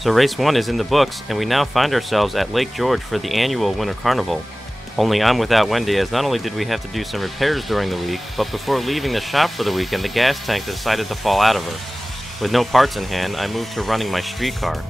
So race 1 is in the books, and we now find ourselves at Lake George for the annual Winter Carnival. Only I'm without Wendy, as not only did we have to do some repairs during the week, but before leaving the shop for the weekend, the gas tank decided to fall out of her. With no parts in hand, I moved to running my streetcar.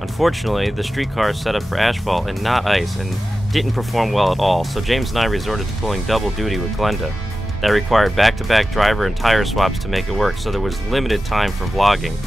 Unfortunately, the streetcar is set up for asphalt and not ice, and didn't perform well at all, so James and I resorted to pulling double duty with Glenda. That required back to back driver and tire swaps to make it work, so there was limited time for vlogging.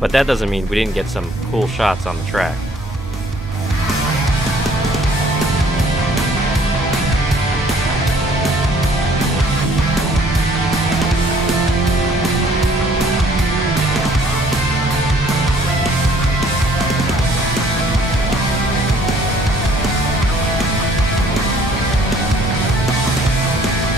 But that doesn't mean we didn't get some cool shots on the track.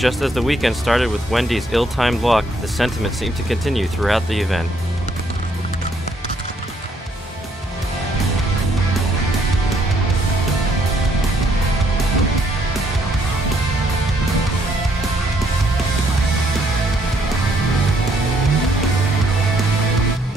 Just as the weekend started with Wendy's ill timed luck, the sentiment seemed to continue throughout the event.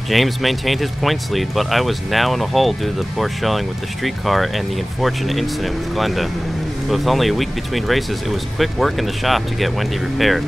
James maintained his points lead, but I was now in a hole due to the poor showing with the streetcar and the unfortunate incident with Glenda. With only a week between races, it was quick work in the shop to get Wendy repaired.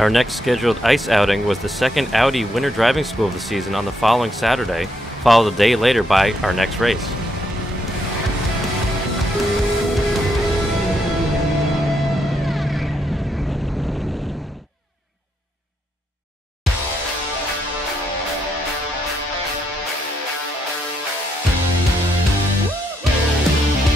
Our next scheduled ice outing was the second Audi Winter Driving School of the season on the following Saturday, followed a day later by our next race.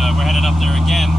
Uh, we're headed up there again.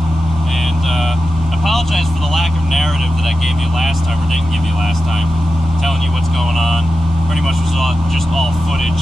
And uh, apologize for the lack of narrative that I gave you last time, or didn't give you last time, telling you what's going on. Pretty much was all, just all footage.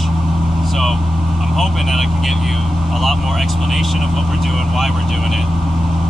So I'm hoping that I can give you a lot more explanation of what we're doing, why we're doing it,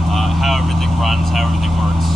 uh, how everything runs, how everything works,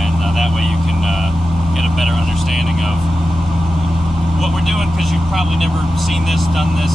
and uh, that way you can uh, get a better understanding of what we're doing because you've probably never seen this, done this,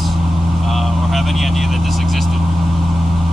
uh, or have any idea that this existed.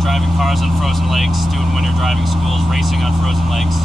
Driving cars on frozen lakes, doing winter driving schools, racing on frozen lakes.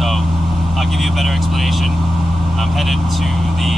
So I'll give you a better explanation. I'm headed to the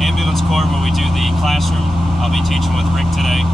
ambulance corps where we do the classroom. I'll be teaching with Rick today,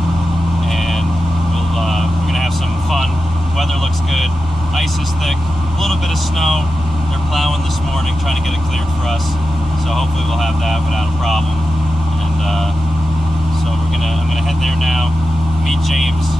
and we'll uh, we're gonna have some fun. Weather looks good. Ice is thick. A little bit of snow. They're plowing this morning, trying to get it cleared for us. So hopefully we'll have that without a problem. And uh, so we're gonna I'm gonna head there now, meet James,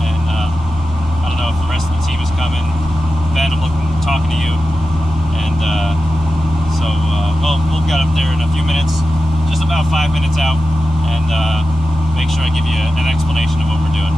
and uh, I don't know if the rest of the team is coming. Ben, I'm looking talking to you, and uh, so uh, we'll we'll get up there in a few minutes, just about five minutes out, and uh, make sure I give you an explanation of what we're doing.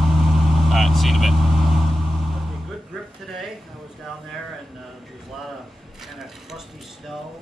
All right, see you in a bit. A good grip today. I was down there and uh, there's a lot of kind of crusty snow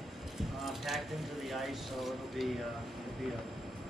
uh, packed into the ice, so it'll be uh, it'll be a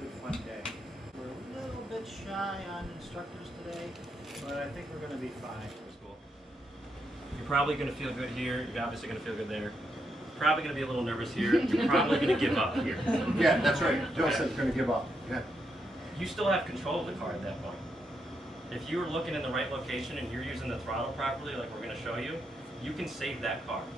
good fun day. We're a little bit shy on instructors today, but I think we're going to be fine. You're probably going to feel good here. You're obviously going to feel good there. Probably going to be a little nervous here. You're probably going to give up here. Yeah, that's right. Joe said gonna give up. Yeah. You still have control of the car at that point. If you are looking in the right location and you're using the throttle properly, like we're going to show you, you can save that car.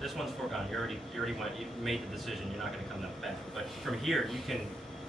This one's foregone. You already, you already went. You made the decision. You're not going to come that back. But from here, you can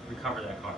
recover that car.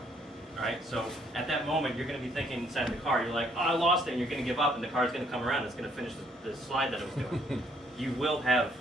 All right. So at that moment, you're going to be thinking inside the car. You're like, oh, I lost it, and you're going to give up, and the car's going to come around. It's going to finish the, the slide that it was doing. you will have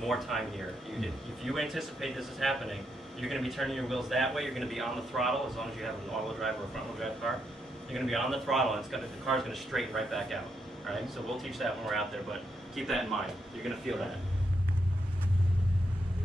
more time here. You, if you anticipate this is happening, you're going to be turning your wheels that way. You're going to be on the throttle as long as you have an all-wheel drive or a front-wheel drive car. You're gonna be on the throttle, and it's gonna the car's gonna straighten right back out. All right, so we'll teach that when we're out there, but keep that in mind. You're gonna feel that.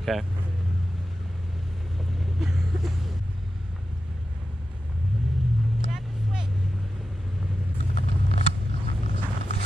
Okay.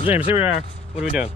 James, here we are. What are we doing?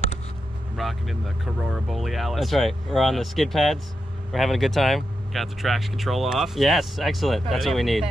I'm rocking in the Corolla Borealis. That's right. We're on the skid pads. We're having a good time. Got the traction control off. Yes, excellent. That's what we need.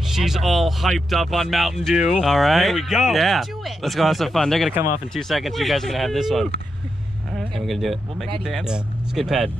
She's ever. all hyped up on Mountain Dew. All right. Here we go. Yeah. Do it. Let's go have some fun. They're gonna come off in two seconds. You guys are gonna have this one, All right. and we're gonna do it. We'll make Ready. it dance. Yeah. Skid pad.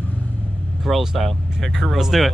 Corolla style. Yeah, Corolla Let's do it.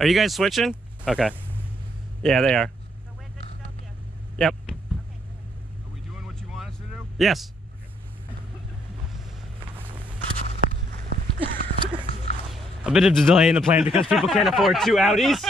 Are you guys switching? Okay. Yeah, they are. Yep. Are we doing what you want us to do? Yes. A bit of a delay in the plan because people can't afford two Audis.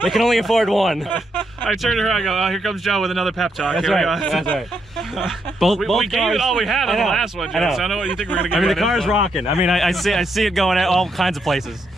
They can only afford one. I turn to her. I go, "Oh, here comes Joe with another pep talk." That's Here we right. go. That's right. Both, We, both we gave it all we had I on the know, last one, I Joe. know. So I know what you think we're gonna get. I mean, the right car's info. rocking. I mean, I, I see, I see it going at all kinds of places.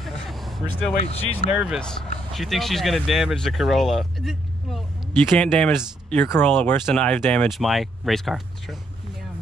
We're still waiting. She's nervous. She thinks she's gonna damage the Corolla. You can't damage your Corolla worse than I've damaged my race car. It's true.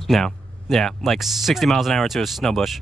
Yeah. No. Yeah, like 60 miles an hour to a snow bush.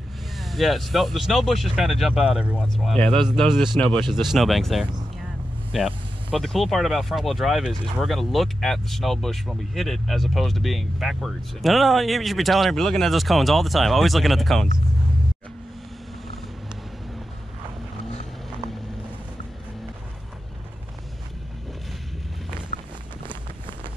Yeah, snow, the snow bushes kind of jump out every once in a while. Yeah, those those are the snow bushes, the snow banks there. Yeah. Yeah. But the cool part about front wheel drive is, is we're gonna look at the snow bush when we hit it, as opposed to being backwards. No, no, no. You should be telling her, be looking at those cones all the time. Always looking at the cones.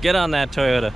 Get on that Toyota.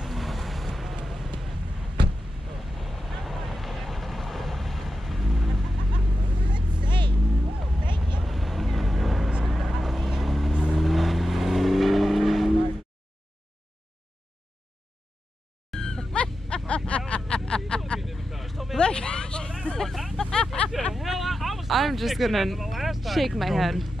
I'm just gonna shake my head.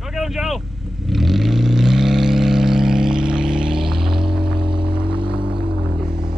Go get him, Joe.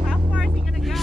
How far is he gonna go?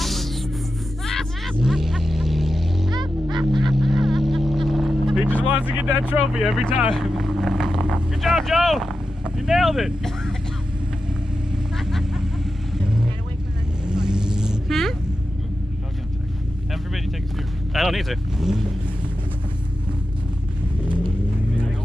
He just wants to get that trophy every time. Good job, Joe. You nailed it. Get away from the Hmm? Everybody take a steer. I don't need to.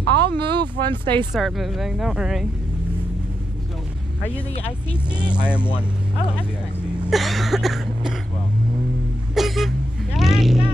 I'll move once they start moving. Don't worry. Are you the IC student? I am one Oh, of the excellent. ICs as well. Go ahead, go.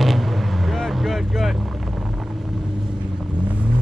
Good, good, good.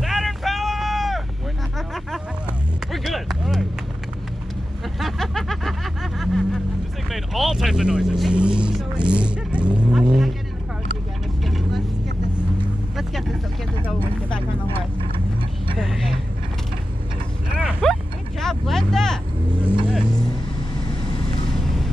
Saturn power! When you count, roll out. We're good. All right. this thing made all types of noises. How should I get in the car with you again? Let's get, let's get this. Let's get this. Get this over with. Get back on the horse. Yeah. Good job, Glenda.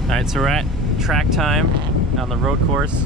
All right, so we're at track time on the road course.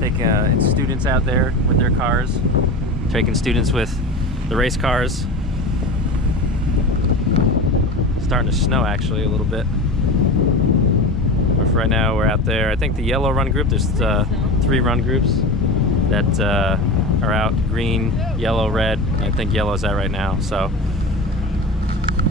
Taking uh, students out there with their cars, taking students with the race cars. Starting to snow actually a little bit. Right now, we're out there. I think the yellow run group. There's uh, three run groups that uh, are out: green, yellow, red. I think yellow's out right now. So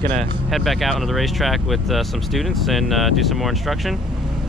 gonna head back out onto the racetrack with uh, some students and uh, do some more instruction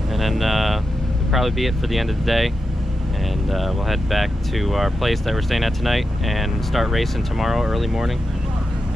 and then uh, probably be it for the end of the day and uh, we'll head back to our place that we're staying at tonight and start racing tomorrow early morning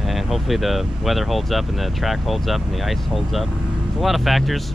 and hopefully the weather holds up and the track holds up and the ice holds up There's a lot of factors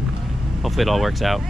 hopefully it all works out.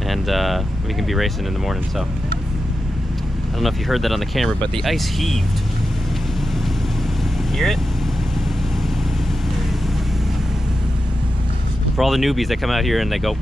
And uh, we can be racing in the morning so. I don't know if you heard that on the camera but the ice heaved. Hear it? For all the newbies that come out here and they go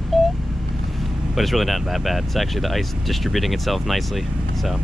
but it's really not that bad. It's actually the ice distributing itself nicely so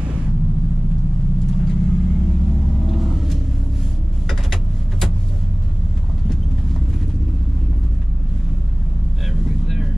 There we go. There.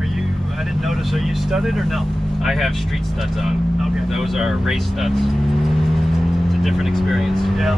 Are notice, are you studded or no? I have street studs on. Okay. Those are race studs. It's a different experience. Yeah.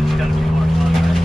It's gotta be more fun, right?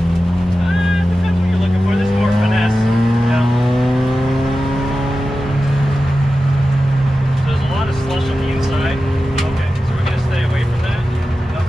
Uh, depends what you're looking for. This is more finesse. Yeah. There's a lot of slush on the inside, Okay. so we're gonna stay away from that. Yep.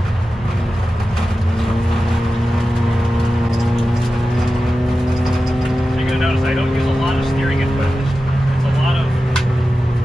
So you're gonna notice I don't use a lot of steering input. It's a lot of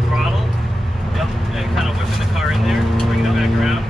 throttle Yep. and kind of whipping the car in there, bringing it back around.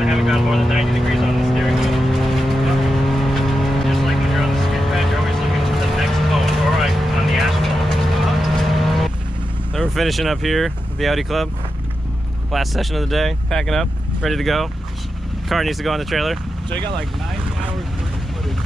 I haven't got more than 90 degrees on the steering wheel. Just like when you're on the skid pad, you're always looking to the next cone or like on the asphalt. So we're finishing up here at the Audi Club. Last session of the day, packing up, ready to go. Car needs to go on the trailer. So you got like nine hours worth of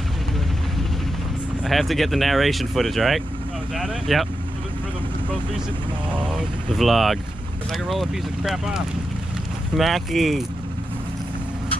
footage. I have to get the narration footage, right? Oh, is that it? Yep, For the, for the most recent vlog. the vlog. If I can roll a piece of crap off. Mackie.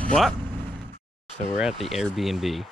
What? So we're at the Airbnb,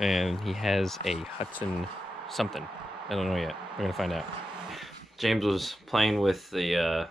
and he has a Hudson something. I don't know yet. We're gonna find out. James was playing with the uh,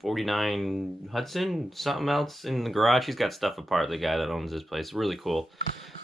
49 Hudson, something else in the garage. He's got stuff apart. The guy that owns this place, really cool.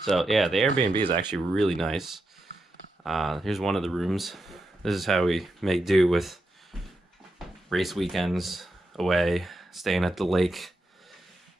So yeah, the Airbnb is actually really nice. Uh, here's one of the rooms. This is how we make do with race weekends away, staying at the lake.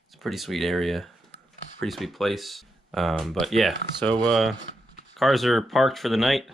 It's a pretty sweet area, pretty sweet place. Um, but yeah, so uh, cars are parked for the night.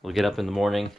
We'll get up in the morning.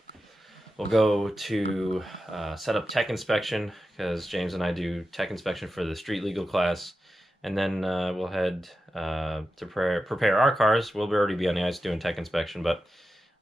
We'll go to uh, set up tech inspection because James and I do tech inspection for the street legal class, and then uh, we'll head uh, to prepare prepare our cars. We'll already be on the ice doing tech inspection, but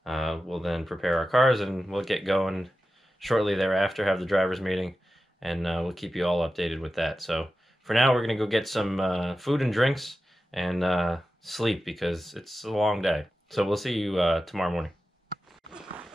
uh, we'll then prepare our cars and we'll get going shortly thereafter. Have the drivers meeting, and uh, we'll keep you all updated with that. So for now, we're gonna go get some uh, food and drinks and sleep because it's a long day. So we'll see you tomorrow morning.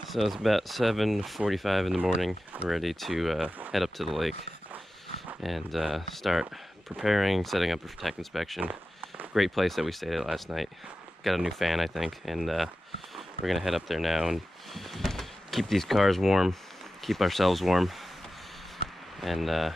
So it's about 7:45 in the morning, ready to uh, head up to the lake and uh, start preparing, setting up for tech inspection. Great place that we stayed at last night. Got a new fan, I think, and uh, we're gonna head up there now and keep these cars warm, keep ourselves warm, and uh,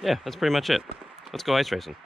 yeah, that's pretty much it. Let's go ice racing.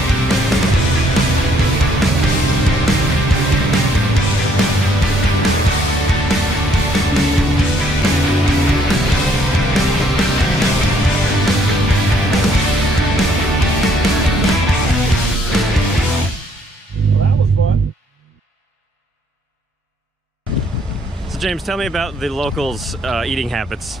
James, tell me about the locals' uh, eating habits.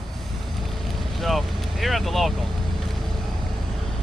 So here at the local,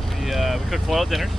we uh, we cook floiled dinners.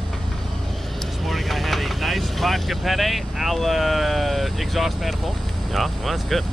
This morning I had a nice vodka penne a la exhaust manifold. Yeah, well that's good.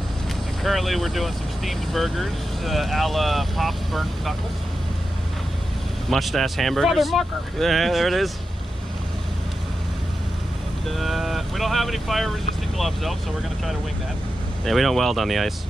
And currently we're doing some steamed burgers uh, a la Pop's Burnt Knuckles. Mustache hamburgers. Father Mucker. Yeah, there it is. And, uh, we don't have any fire-resistant gloves though, so we're gonna try to wing that. Yeah, we don't weld on the ice.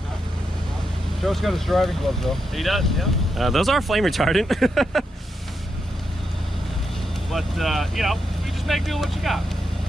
Joe's got his driving gloves though. He does, yeah. Uh, those are flame retardant. But uh, you know, we just make do what you got.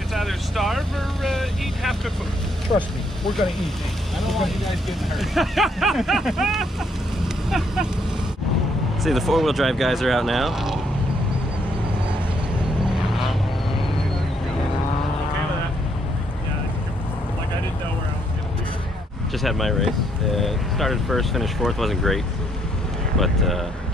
It's either starve or uh, eat half-cooked food. Trust me, we're gonna eat. I don't want you guys getting hurt. See, the four wheel drive guys are out now. Okay with that. Yeah, like I didn't know where I was gonna be. Just had my race. Uh, started first, finished fourth, wasn't great. But uh,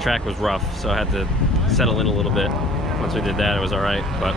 track was rough, so I had to settle in a little bit. Once we did that, it was all right. But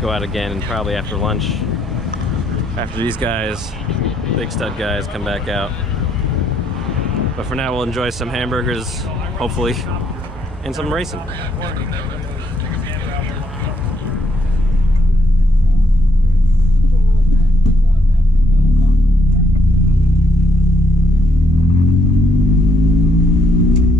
go out again and probably after lunch, after these guys, big stud guys, come back out. But for now, we'll enjoy some hamburgers, hopefully, and some racing.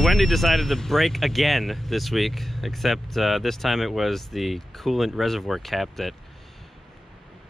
So Wendy decided to break again this week, except uh, this time it was the coolant reservoir cap that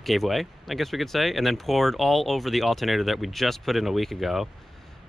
gave way, I guess we could say, and then poured all over the alternator that we just put in a week ago.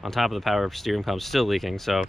On top of the power steering pump still leaking, so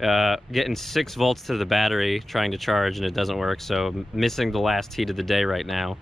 uh, getting six volts to the battery trying to charge and it doesn't work. So missing the last heat of the day right now,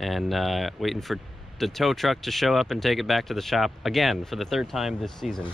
and uh, waiting for the tow truck to show up and take it back to the shop again for the third time this season.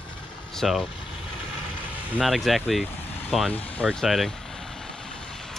So not exactly fun or exciting.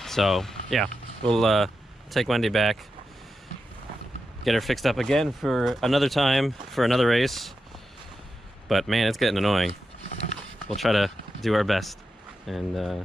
So yeah, we'll uh, take Wendy back, get her fixed up again for another time for another race. But man, it's getting annoying. We'll try to do our best and uh,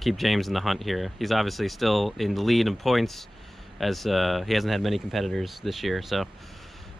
keep James in the hunt here. He's obviously still in the lead in points, as uh, he hasn't had many competitors this year. So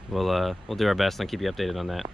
we'll uh, we'll do our best and keep you updated on that.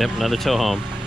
Yep, another tow home.